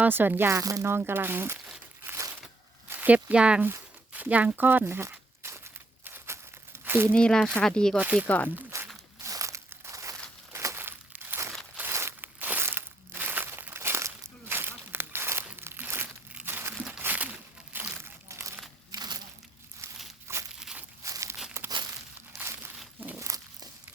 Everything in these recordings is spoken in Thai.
รอสวนยางนะน้องกำลัง เก็บยางยางก้อนนะคะปีนี้ราคาดีกว่าปีก่อน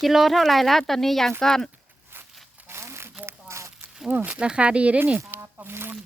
กิโลเท่าไหร่แล้ว ตอนนี้ยางก้อน สามสิบหกบาท โอ้ราคาดีด้วยนี่ปลาประมูล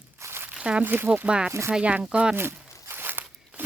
สามสิบหกบาทนะคะยางก้อน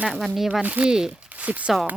ณวันนี้วันที่สิบสอง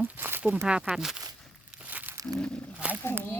กุมภาพันธ์อืมขายพรุ่งนี้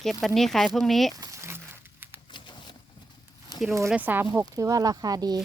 เก็บวันนี้ขายพรุ่งนี้ กิโลละสามหกถือว่าราคาดี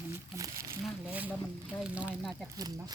มันมันนั่งแล้วแล้วมันได้น้อยน่าจะขึ้นนะ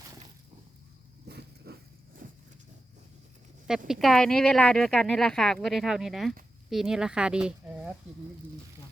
แต่ปีกายนี้เวลาเดียวกันในราคาไม่ได้เท่านี้นะ ปีนี้ราคาดี เออปีนี้ดีกว่า